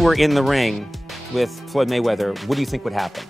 in the ring with Floyd Mayweather, what do you think would happen?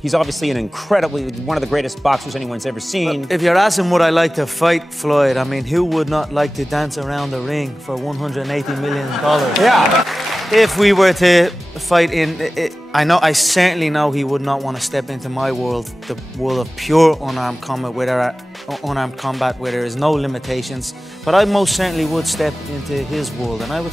He's obviously an incredibly one of the greatest boxers anyone's ever seen. If you're asking would I like to fight Floyd, I mean, who would not like to dance around the ring for 180 million dollars? Yeah. If we were to fight in, it, I know, I certainly know he would not want to step into my world, the world of pure unarmed combat, where there are unarmed combat, where there is no limitations. But I most certainly would step into his world, and I would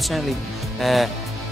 certainly. Uh,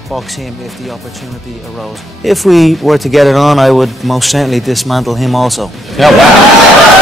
box him if the opportunity arose. If we were to get it on, I would most certainly dismantle him also. Wow.